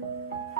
Música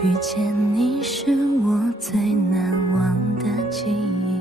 遇见你是我最难忘的记忆，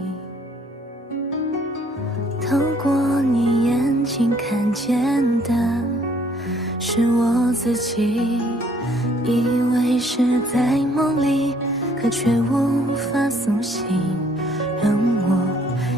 透过你眼睛看见的是我自己，以为是在梦里，可却无法苏醒，让我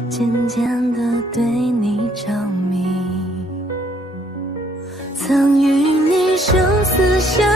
渐渐地对你着迷。曾与你生死相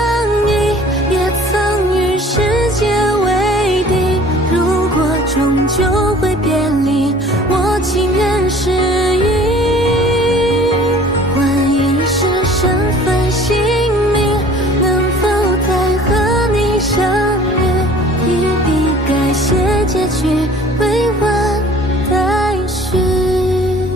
예.